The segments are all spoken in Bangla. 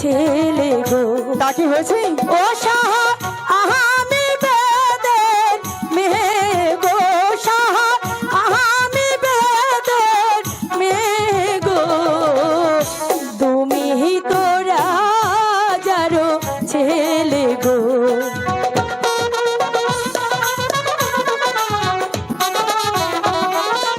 ছেলে গো। তা কি হয়েছে? ও সাহা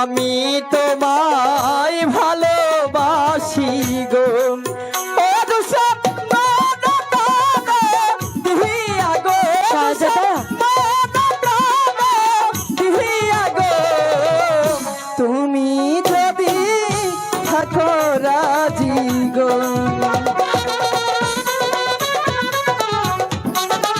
আমি তোমায় ভালোবাসি গো।